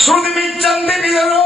ശ്രുതിമിച്ചന്തി വിതരോ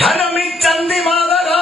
ധനമിച്ചന്തി മാതരാ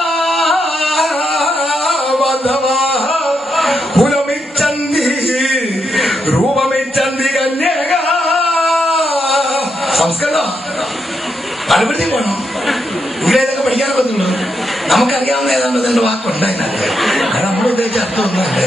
മാധവാ കുലമിച്ചന്തി രൂപമിച്ചന്തി കന്യക സംസ്കൃതം. പലപ്പെടുത്തി പോകണം ഇവിടെ ഇതൊക്കെ പഠിക്കാൻ പറ്റുള്ളൂ നമുക്കറിയാവുന്ന ഏതാണ്ട് ഇതിന്റെ വാക്കുണ്ട് അത് നമ്മൾ ഉദ്ദേശിച്ച അർത്ഥമൊന്നും അല്ല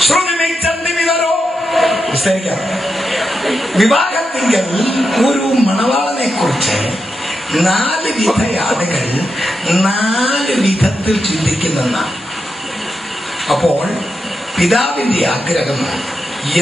ശ്രുതിമിച്ചന്തി വിതരോ വിസ്തരിക്കാം വിവാഹത്തിങ്കൽ ഒരു മണവാളനെ കുറിച്ച് നാല് വിധ ആളുകൾ നാല് വിധത്തിൽ ചിന്തിക്കുന്നെന്നാണ് അപ്പോൾ പിതാവിന്റെ ആഗ്രഹം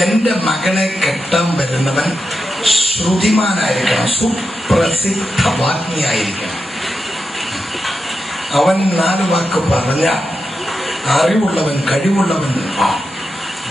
എന്റെ മകളെ കെട്ടാൻ വരുന്നവൻ ശ്രുതിമാനായിരിക്കണം സുപ്രസിദ്ധ വാഗ്നിയായിരിക്കണം അവൻ നാല് വാക്ക് പറഞ്ഞ അറിവുള്ളവൻ കഴിവുള്ളവൻ ആ.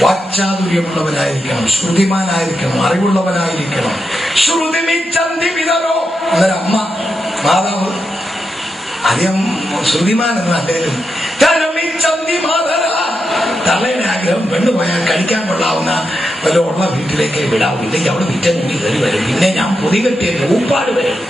വാക്ചാതുര്യമുള്ളവനായിരിക്കണം ശ്രുതിമാനായിരിക്കണം അറിവുള്ളവനായിരിക്കണം. ശ്രുതിമിച്ചന്തി വിതരോ? എന്നൊരമ്മ മാതാവ് അദ്ദേഹം ശ്രുതിമാൻ എന്ന അദ്ദേഹം ധനമിച്ചന്തി മാതര. തള്ളയുടെ ആഗ്രഹം പെണ്ണുപോയാൽ കഴിക്കാൻ കൊള്ളാവുന്ന വല്ല ഉള്ള വീട്ടിലേക്ക് വിടാവും. ഇല്ലെങ്കിൽ അവിടെ വിറ്റഞ്ഞി കയറി വരും. പിന്നെ ഞാൻ പൊതി കെട്ടിയ ഊപ്പാട് വരും.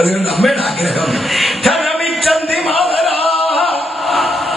അതുകൊണ്ട് അമ്മയുടെ ആഗ്രഹം ധനമിച്ചന്തി മാതര.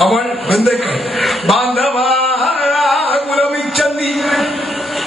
അവൾ ബന്ധുക്കൾ ബാന്ധവാകുലമിച്ചന്തി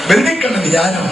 ബന്ധുക്കളുടെ വിചാരം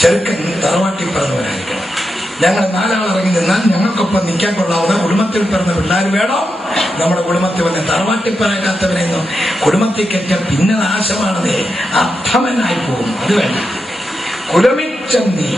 ചെറുക്കൻ തറവാട്ടി പിറന്നവരായിരിക്കണം ഞങ്ങൾ നാലാൾ ഇറങ്ങി നിന്നാൽ ഞങ്ങൾക്കൊപ്പം നിൽക്കാൻ കൊള്ളാവുന്ന കുടുംബത്തിൽ പിറന്ന പിള്ളേർ വേണം. നമ്മുടെ കുടുംബത്തിൽ വന്ന് തറവാട്ടി പറയാത്തവനെന്നും കുടുംബത്തിൽ കയറ്റാൻ പിന്നെ നാശമാണെന്നേ അർത്ഥമനായി പോകും. അത് വേണ്ട. കുലമിച്ചന്തി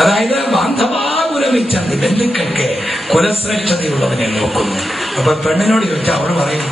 അതായത് ബാന്ധവാകുലമിച്ചന്തി ബന്ധുക്കൾക്ക് കുലശ്രേഷ്ഠതയുള്ളവനെ നോക്കുന്നു. അപ്പൊ പെണ്ണിനോട് ചോദിച്ചാൽ അവർ പറയും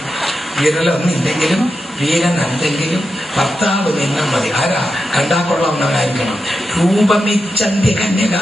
വിരലൊന്നില്ലെങ്കിലും വീരൻ അല്ലെങ്കിലും ഭർത്താവ് നിന്നാൽ മതി. ആരാ? കണ്ടാ കൊള്ളാവുന്നവനായിരിക്കണം രൂപമിച്ചന്തി കന്യക.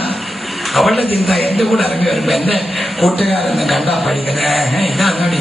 അവളുടെ ചിന്ത എന്റെ കൂടെ ഇറങ്ങി വരുമ്പോ എന്റെ കൂട്ടുകാരെന്ന് കണ്ടാ പഠിക്കണേ. എന്നാ അങ്ങടി?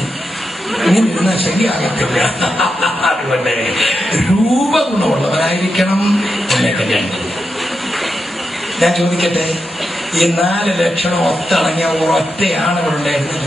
ഇങ്ങനെ ഇരുന്നാൽ ശരിയാകത്തില്ല. അതുകൊണ്ട് രൂപഗുണമുള്ളവരായിരിക്കണം എന്നെ കല്യാണം ഞാൻ ചോദിക്കട്ടെ? ഈ നാല് ലക്ഷണം ഒത്തിണങ്ങിയ ഒറ്റയാണ് ഇവിടെ ഉണ്ടായിരുന്നത്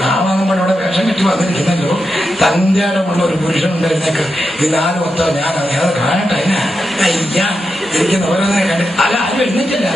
നാളെ ഇവിടെ വേഷം കെട്ടി വന്നിരിക്കുന്നല്ലോ. ഇടമുള്ള ഒരു പുരുഷൻ ഉണ്ടായിരുന്നേക്ക്. ഈ നാല് ഒത്ത ഞാൻ അത് കാണട്ടെ അയ്യാ ഇരിക്കുന്ന ഓരോന്നെ കണ്ട് അല്ല അത് എഴുന്നേറ്റില്ല.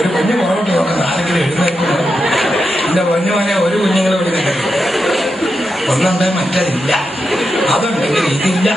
ഒരു കുഞ്ഞു പുറകോട്ട് നോക്കുന്ന ആരെങ്കിലും എഴുന്നേക്കുന്നു എന്റെ പൊന്നു മോനെ ഒരു കുഞ്ഞുങ്ങൾ എഴുന്നേക്കട്ടെ ഒന്നുണ്ട് മറ്റതില്ല. അതുണ്ടെങ്കിൽ ഇതില്ല.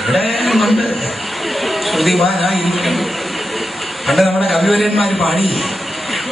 ഇവിടെ ഉണ്ട് ശ്രുതിമാനായിരിക്കണം പണ്ട് നമ്മുടെ കവിവര്യന്മാർ പാടി.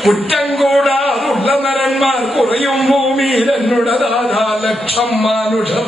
കുറ്റം കൂടാതുള്ള നരന്മാർ കുറയും ഭൂമിയിൽ എന്നോട് ദാദാ ലക്ഷം മാനുഷർ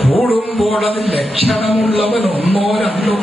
കൂടുമ്പോൾ അത് ലക്ഷണമുള്ളവൻ ഒന്നോ രണ്ടോ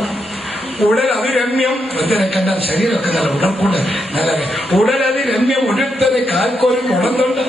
ഉടലതിരമ്യം ഒരുത്തനെ കണ്ട ശരീരമൊക്കെ നല്ല ഉടൽക്കൂട് നല്ല ഉടലതിരമ്യം ഒരുത്തനെ കാൽക്കോൽ കുടന്നുണ്ട്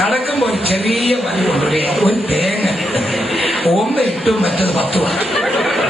നടക്കുമ്പോൾ ഒരു ചെറിയ ഒരു ഒരു തേങ്ങ. ഒന്ന് എട്ടും മറ്റത് പത്തുമാണ്.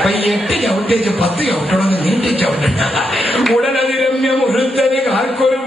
അപ്പൊ ഈ എട്ട് ചവിട്ടേക്ക് പത്ത് ചവിട്ടണമെന്ന് നീട്ടി ചവിട്ടണ്ട ഉടനതിരമ്യ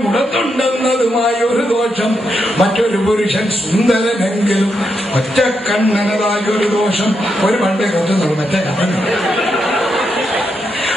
മുടത്തുണ്ടെന്നതുമായ ഒരു ദോഷം. മറ്റൊരു പുരുഷൻ സുന്ദരനെങ്കിലും ഒറ്റക്കണ്ണനതായ ഒരു ദോഷം. ഒരു പണ്ടേ കൊത്തുന്നുള്ളൂ മറ്റേ കാരണം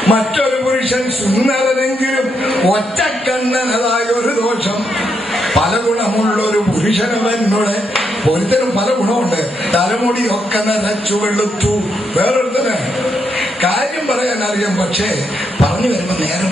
മറ്റൊരു പുരുഷൻ സുന്ദരനെങ്കിലും ഒറ്റക്കണ്ണനതായ ഒരു ദോഷം. പല ഗുണമുള്ള ഒരു പുരുഷനവനോട് ഒരുത്തരും പല ഗുണമുണ്ട്. തലമുടിയൊക്കെ നരച്ചു വെളുത്തു വേറൊരുത്തന് കാര്യം പറയാൻ അറിയാം പക്ഷേ പറഞ്ഞു വരുമ്പോ നേരം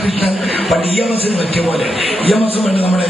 കൃഷ്ണൻ പണ്ട് ഇ എം എസിന് പറ്റിയ പോലെ. ഇ എം എസ് പണ്ട് നമ്മുടെ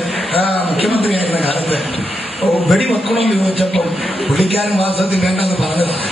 മുഖ്യമന്ത്രിയായിരുന്ന കാലത്ത് വെടി വെക്കണമെന്ന് ചോദിച്ചപ്പം പുള്ളിക്കാരൻ വാസത്തിൽ വേണ്ടെന്ന് പറഞ്ഞതാണ്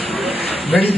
വെടി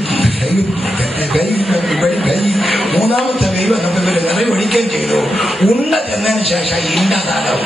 വെടി മൂന്നാമത്തെ വെയ് വന്നപ്പോ ഇവർ നിറയൊഴിക്കുകയും ചെയ്തു. ഉണ്ട ചെന്നതിന് ശേഷം ഇണ്ട കാലവും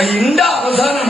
ഇണ്ട ഇണ്ട അവസാനം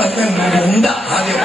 ഉണ്ട ആദ്യം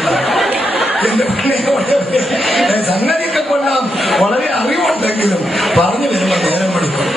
സംഗതിയൊക്കെ കൊള്ളാം. വളരെ അറിവുണ്ടെങ്കിലും പറഞ്ഞു വരുമ്പോ നേരം എടുക്കും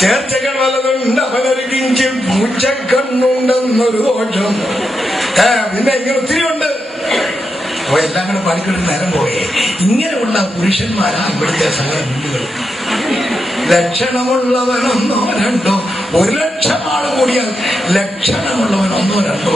ചേർച്ചകൾ വല്ലതുണ്ട് കിഞ്ചിൽ പൂച്ചക്കണ്ണുണ്ടെന്നൊരു ദോഷം പിന്നെ ഇങ്ങനെ ഒത്തിരി ഉണ്ട്. അപ്പൊ എല്ലാം കൂടെ പണിക്കെടുത്ത് നേരം പോയേ. ഇങ്ങനെയുള്ള പുരുഷന്മാരാ ഇവിടുത്തെ സകല ബില്ലുകൾ ലക്ഷണമുള്ളവനൊന്നോ രണ്ടോ ഒരു ലക്ഷം ആൾ കൂടിയാൽ ലക്ഷണമുള്ളവൻ ഒന്നോ രണ്ടോ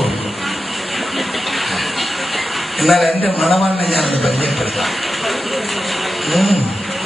എന്നാൽ എന്റെ മണവാളിനെ ഞാനത് പരിചയപ്പെടുത്താം.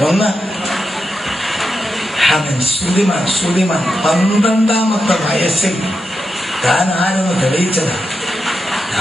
ഒന്ന് അവൻ സുലിമാൻ പന്ത്രണ്ടാമത്തെ വയസ്സിൽ താൻ ആരെന്ന് തെളിയിച്ചതാണ്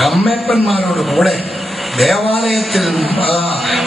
അമ്മയപ്പന്മാരോട് കൂടെ ദേവാലയത്തിൽ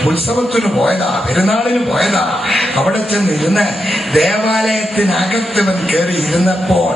ഉത്സവത്തിന് പോയതാ പെരുന്നാളിന് പോയതാ. അവിടെ ചെന്നിരുന്ന് ദേവാലയത്തിനകത്തവൻ കയറി ഇരുന്നപ്പോൾ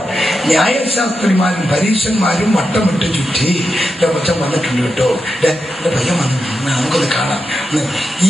ന്യായശാസ്ത്രിമാരും പരീക്ഷന്മാരും വട്ടമിട്ട് ചുറ്റി കൊച്ചം വന്നിട്ടുണ്ട് കേട്ടോ. എന്റെ പയ്യൻ വന്നു നമുക്കത് കാണാം.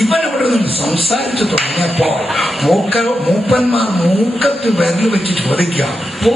ഇവൻ അവിടെ നിന്ന് സംസാരിച്ചു തുടങ്ങിയപ്പോൾ മൂക്ക മൂപ്പന്മാർ മൂക്കത്ത് വിരൽ വെച്ച് ചോദിക്കുക അപ്പോ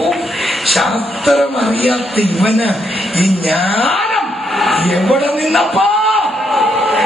ശാസ്ത്രം അറിയാത്ത ഇവന് ഈ ജ്ഞാനം എവിടെ നിന്നപ്പാ?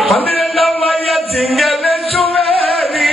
பன்னிரெண்டாம் வாய சிங்கல சுவேரி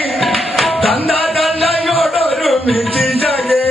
தந்தா தந்தையோடொரு மிச்சி ஜகே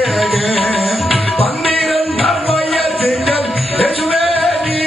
பன்னிரெண்டாம் வாய சிங்கல் சுவேரி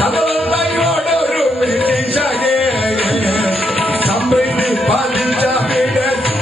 தந்தையோடொரு மிச்சி ஜகே சம்பைனி பாதிச்சாவிட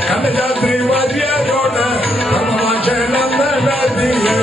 கண்ணஜாத்ரி வாரியரோட கண்ணவாச்சே நந்தனதியே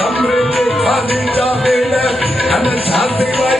சம்பைனி பாதிச்சாவிட கண்ணஜாத்ரி வாரிய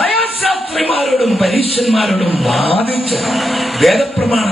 ന്യായശാസ്ത്രിമാരോടും പരീക്ഷന്മാരോടും വാദിച്ച് വേദപ്രമാണ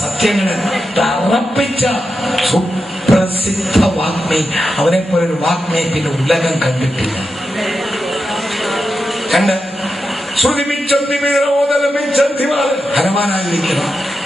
സത്യങ്ങളെ തറപ്പിച്ച സുപ്രസിദ്ധ വാഗ്മി. അവനെ പോലെ ഒരു വാഗ്മിയെ പിന്നെ ഉള്ളകം കണ്ടിട്ടില്ല. കണ്ട്?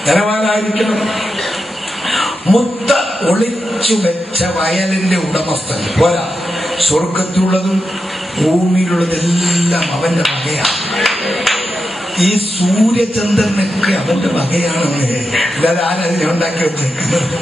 ധനവാനായിരിക്കണം. മുത്ത ഒളിച്ചു വെച്ച വയലിന്റെ ഉടമസ്ഥൻ. പോരാ. സ്വർഗത്തിലുള്ളതും ഭൂമിയിലുള്ളതെല്ലാം അവന്റെ വകയാണ് ഈ സൂര്യചന്ദ്രനൊക്കെ അവന്റെ വകയാണെന്ന് അല്ലാതെ ആരതിനെ ഉണ്ടാക്കി വെച്ചേക്കുന്നത്?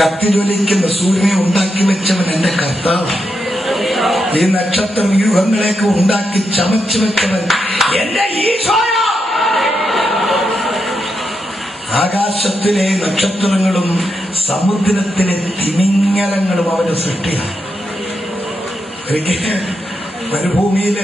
കത്തിജ്വലിക്കുന്ന സൂര്യനെ ഉണ്ടാക്കി വെച്ചവൻ എന്റെ കർത്താവ്. ഈ നക്ഷത്ര വ്യൂഹങ്ങളെയൊക്കെ ഉണ്ടാക്കി ചമച്ചു വെച്ചവൻ എന്റെ ആകാശത്തിലെ നക്ഷത്രങ്ങളും സമുദ്രത്തിലെ തിമിങ്ങലങ്ങളും അവന്റെ സൃഷ്ടിയാണ്. മരുഭൂമിയിൽ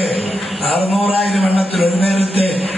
അറുന്നൂറായിരം എണ്ണത്തിൽ ഒരു നേരത്തെ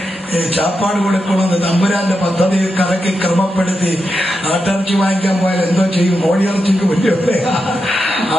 ചാപ്പാട് കൊടുക്കണമെന്ന് തമ്പുരാന്റെ പദ്ധതി കറക്കി ക്രമപ്പെടുത്തി ആട്ടിറച്ചി വാങ്ങിക്കാൻ പോയാൽ എന്തോ ചെയ്യും? കോഴിയിറച്ചിക്ക് വലിയ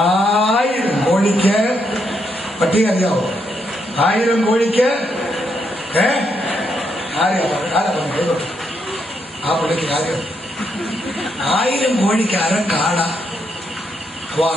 ആയിരം കോഴിക്ക് പട്ടിക അറിയാവോ? ആയിരം കോഴിക്ക് ഏ? ആരെയാ? ആരാ പറഞ്ഞത്? ആ പുള്ളിക്ക് കാര്യം. ആയിരം കോഴിക്ക് അര കാട.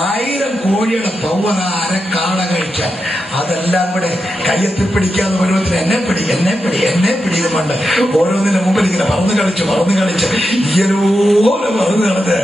ആയിരം കോഴിയുടെ പൗവ അര കാട കഴിച്ചാൽ അതെല്ലാം കൂടെ കയ്യെത്തി പിടിക്കാതെ പരുവത്തിന് എന്നെ പിടി എന്നെ പിടി എന്നെ പിടിയത് കൊണ്ട് ഓരോന്നിന്റെ മുമ്പിൽ ഇങ്ങനെ പറന്ന് കളിച്ച് പറന്ന് കളിച്ച് ഇയലോലെ പറന്ന് കളഞ്ഞ്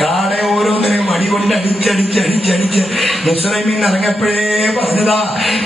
കാടെ ഓരോന്നിനെയും അടി കൊണ്ട് അടിച്ചടിച്ച് അടിച്ചടിച്ച് മിശ്രമിൽ ഇറങ്ങിയപ്പോഴേ പറഞ്ഞതാ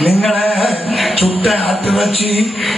നിങ്ങളെ ചുട്ട ആട്ടിറച്ചി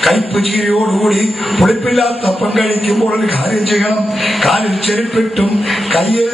കയ്പ് ചീരയോടുകൂടി പുളിപ്പില്ലാത്തപ്പം കഴിക്കുമ്പോൾ ഒരു കാര്യം ചെയ്യണം. കാലിൽ ചെരുപ്പിട്ടും കയ്യിൽ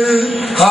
ആ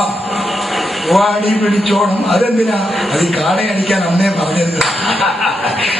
വാടി പിടിച്ചോണം. അതെന്തിനാ? അത് ഈ കാടയടിക്കാൻ അമ്മയെ പറഞ്ഞിരുന്നു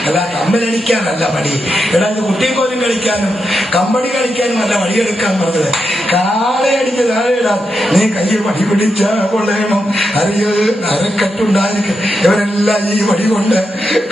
അല്ല കമ്പലടിക്കാനല്ല മടി. എടാ ഇത് കുട്ടിക്കോലും കളിക്കാനും കമ്പടി കളിക്കാനും അല്ല വടിയെടുക്കാൻ പറഞ്ഞത്. കാടയടിച്ച് താഴെയിടാൻ നീ കയ്യിൽ വടി പിടിച്ച കൊള്ളേണം. അറിയത് അരക്കെട്ടുണ്ടായിരിക്കും ഇവരെല്ലാം ഈ വടി കൊണ്ട്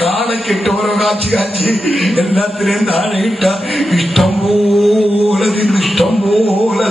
കാടക്കിട്ട് ഓരോ കാച്ചി കാച്ചി എല്ലാത്തിനെയും താഴെ ഇട്ട. ഇഷ്ടം പോലെ ഇഷ്ടം പോലെ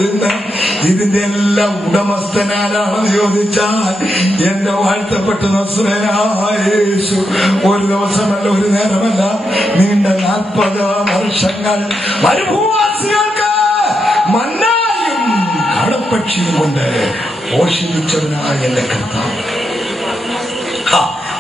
ഇതിന്റെ എല്ലാം ഉടമസ്ഥനാരാണെന്ന് ചോദിച്ചാൽ എന്റെ വാഴ്ത്തപ്പെട്ട യേശു. ഒരു ദിവസമല്ല ഒരു നേരമല്ല. നീണ്ട നാൽപ്പത് വർഷങ്ങൾ മരുഭൂവാസികൾക്ക് മന്നായും കടപ്പക്ഷിയും കൊണ്ട് പോഷിപ്പിച്ചവനായ എന്റെ കർത്താവ്.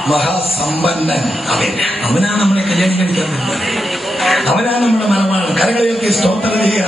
മഹാസമ്പന്നൻ അവൻ. അവനാണ് നമ്മളെ കല്യാണം കഴിക്കാൻ വരുന്നത്. അവനാണ് നമ്മുടെ മലമാണ് കരകളിയൊക്കെ സ്തോത്രം ചെയ്യുക.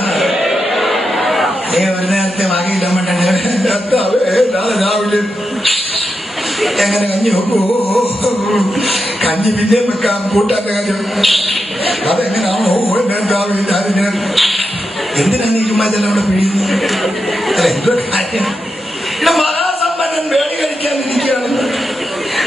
ഒരു നേരത്തെ വാങ്ങിയില്ല കർത്താവേ രാവിലെ. എങ്ങനെ കഞ്ഞി ഓ കഞ്ഞി പിന്നെ വെക്കാം കൂട്ടാന്റെ കാര്യം. അതെങ്ങനെയാണോ എന്നെ ഞാനിങ്ങനെ എന്തിനാണ് ഈ ഇതെല്ലാം അവിടെ പിഴിയുന്നത്? അല്ല എന്തോ കാര്യം? മഹാസമ്പന്നൻ വേണി കഴിക്കാൻ ഇരിക്കുകയാണ്.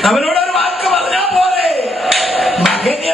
അവനോടൊരു വാക്ക് പറഞ്ഞാ പോരെ മകനെ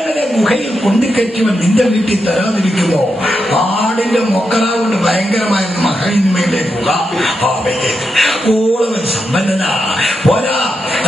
ഗുഹയിൽ കൊണ്ടുകയറ്റിവൻ നിന്റെ വീട്ടിൽ തരാതിരിക്കുമോ? ആടിന്റെ മൊക്കറാവുണ്ട് ഭയങ്കരമായിരുന്നു ആമേ ഓളവൻ സമ്പന്നനാ. പോരാ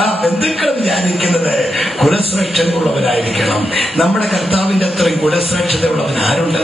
ആ ബന്ധുക്കൾ വിചാരിക്കുന്നത് കുലശ്രേഷ്ഠതയുള്ളവരായിരിക്കണം. നമ്മുടെ കർത്താവിന്റെ അത്രയും കുലശ്രേഷ്ഠതയുള്ളവൻ ആരുണ്ട്?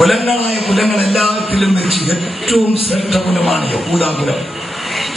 കുലങ്ങളായ കുലങ്ങൾ എല്ലാത്തിലും വെച്ച് ഏറ്റവും ശ്രേഷ്ഠ കുലമാണ് യഹൂദാകുലം.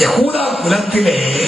യഹൂദ കുലത്തിലെ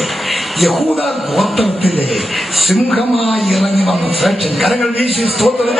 യഹൂദ ഗോത്രത്തിലെ സിംഹമായി ഇറങ്ങി വന്ന. ശ്രേഷ്ഠൻ കരങ്ങൾ വീശി സ്തോത്രം.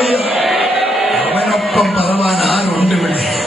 അവനൊപ്പം പറവാൻ ആരുണ്ട് ഇവിടെ?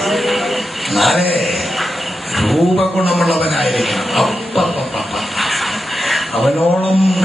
നാളെ രൂപഗുണമുള്ളവനായിരിക്കണം. അപ്പപ്പപ്പ അവനോളം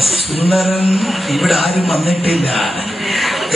സുന്ദരൻ ഇവിടെ ആരും വന്നിട്ടില്ല.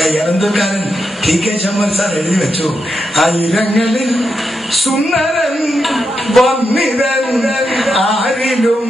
എറന്തുക്കാരൻ ടി കെ ശമ്പൻ സാർ എഴുതി വെച്ചു. ആ ഇരങ്ങളിൽ സുന്ദരൻ വന്നിരൻ. ആരിലും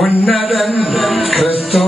ഉന്നതൻ ക്രിസ്തുവ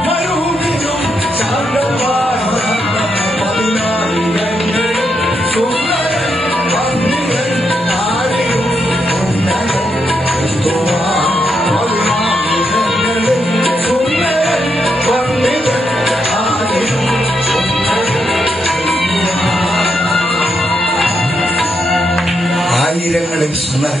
ആയിരങ്ങളിൽ സുന്ദരൻ.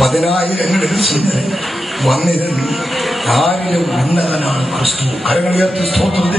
പതിനായിരങ്ങളിൽ സുന്ദരൻ. വന്നിരുന്നു ആരിലും ഉന്നതനാണ് ക്രിസ്തു. കരങ്ങളുയർത്തി സ്തോത്രം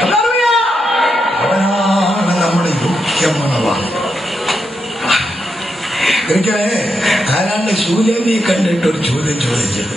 ഹല്ലേലൂയ! അവനാണ് നമ്മുടെ യോഗ്യമണവാൻ ഒരിക്കലേ ആരാണ്ട് കണ്ടിട്ട് ഒരു ചോദ്യം ചോദിച്ചത്.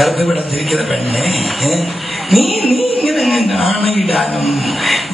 കറുത്തുവിടത്തിരിക്കുന്ന പെണ്ണെ നീ നീ ഇങ്ങനെ നാണയിടാനും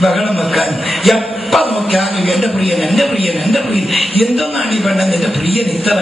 ബഹളം വെക്കാൻ എപ്പ നോക്കിയാലും എന്റെ പ്രിയൻ എന്റെ പ്രിയൻ എന്റെ പ്രിയൻ. എന്തൊന്നാണ് ഈ പെണ്ണ? നിന്റെ പ്രിയൻ ഇത്ര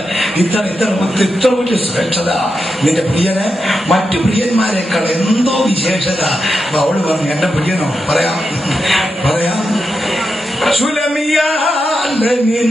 ഇത്ര ഇത്ര ഇത്ര വലിയ സുരക്ഷത നിന്റെ പ്രിയന് മറ്റു പ്രിയന്മാരെക്കാൾ എന്തോ വിശേഷത. അപ്പൊ അവൾ പറഞ്ഞു എന്റെ പ്രിയനോ പറയാം പറയാം. സുലമിയാണ്ടനിൻ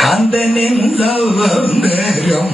കാന്തനിൻ സൗന്ദര്യം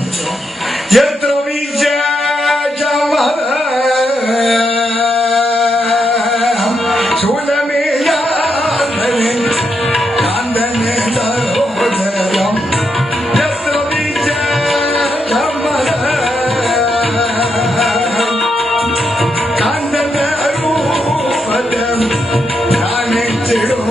എത്ര വിശേഷമത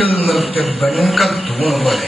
ചുവട്ടിൽ നിർത്തിയ വെങ്ക തൂണ് പോലെ.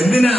എന്തിനാ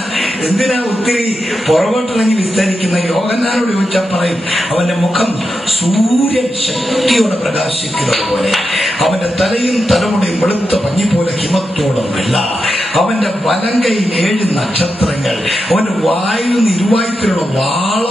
എന്തിനാ ഒത്തിരി പുറകോട്ടിറങ്ങി വിസ്തരിക്കുന്ന യോഹന്നാനോട് ചോദിച്ചാൽ പറയും അവന്റെ മുഖം സൂര്യൻ ശക്തിയോടെ പ്രകാശിക്കുന്നത് പോലെ. അവന്റെ തലയും തലമുടയും വെളുത്ത പഞ്ഞി പോലെ ഹിമത്തോളം വെള്ള. അവന്റെ വലങ്കയിൽ ഏഴ് നക്ഷത്രങ്ങൾ. അവന്റെ വായിൽ നിന്ന് ഇരുവായത്തിലുള്ള വാൾ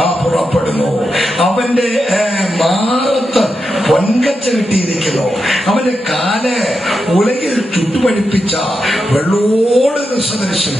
ആ പുറപ്പെടുന്നു. അവന്റെ പൊൻകച്ച കെട്ടിയിരിക്കുന്നു. അവന്റെ കാൽ ഉലകിൽ ചുട്ടുപഴിപ്പിച്ച വെള്ളോട് സദൃശം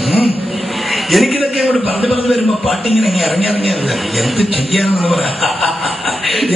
എനിക്കിതൊക്കെ അങ്ങോട്ട് പറഞ്ഞു പറഞ്ഞു വരുമ്പോ പാട്ടിങ്ങനെ അങ്ങ് ഇറങ്ങി ഇറങ്ങി. എന്ത് ചെയ്യാനെന്ന് പറയാ.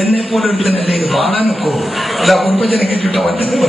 എന്നെ പോലെ ഒരുത്തനല്ലേ ഇത് പാടാനൊക്കോ അല്ല കുറുപ്പച്ചനെ കിട്ടാൻ പറ്റുന്ന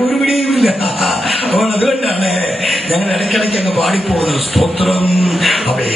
ഒരു പിടിയുമില്ല അപ്പോൾ അതുകൊണ്ടാണ് ഞങ്ങൾ ഇടയ്ക്കിടയ്ക്ക് അങ്ങ് പാടിപ്പോകുന്നത് സ്തോത്രം. അവേ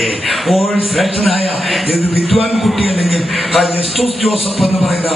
ഓൾ ശ്രേഷ്ഠനായ ഇത് വിദ്വാൻ കുട്ടി അല്ലെങ്കിൽ ആ എസ്റ്റോസ് ജോസഫ് എന്ന് പറയുന്ന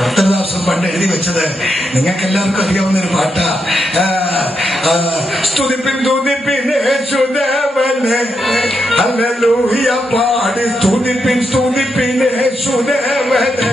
ഭക്തദാസം പണ്ട് എഴുതി വെച്ചത്. നിങ്ങൾക്ക് എല്ലാവർക്കും അറിയാവുന്ന ഒരു പാട്ടാ. സ്തുതിപ്പിൻ യേശുദേവനെ. ഹല്ലേലൂയ പാടി. സ്തുതിപ്പിൻ സ്തുതിപ്പിൻ യേശുദേവനെ.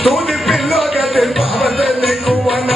സ്തുതിപ്പിൻ ലോകത്തിൽ പാപത്തെ നീക്കുവാൻ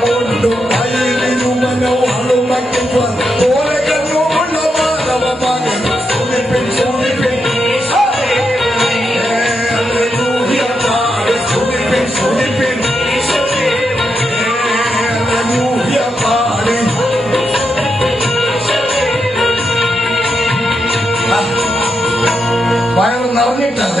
വയറ് നിറഞ്ഞിട്ടല്ല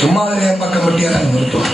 ചുമ്മാ അതിനെ പക്കം വെട്ടിയാൽ നിർത്തും.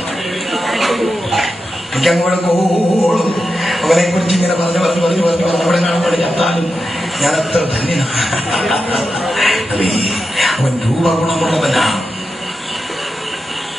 എനിക്ക് അങ്ങോട്ട് കോളും അവനെ കുറിച്ച് ഇങ്ങനെ പറഞ്ഞു പറഞ്ഞു പറഞ്ഞു പറഞ്ഞു പറഞ്ഞു അവിടെ കാണുമ്പോൾ ചത്താലും ഞാൻ അത്ര ധന്യനാണ് അവൻ അവൻ രൂപഗുണമുള്ളവനാ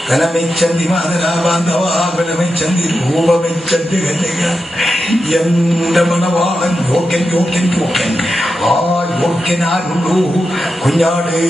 ധനമെച്ചന്തി മാതരാബാന്ധവാകുലമെച്ചന്തി രൂപമെച്ചന്തി എന്റെ മണവാളൻ യോഗ്യൻ യോഗ്യൻ യോഗ്യൻ. ആ യോഗ്യനാരുള്ളൂ കുഞ്ഞാടേ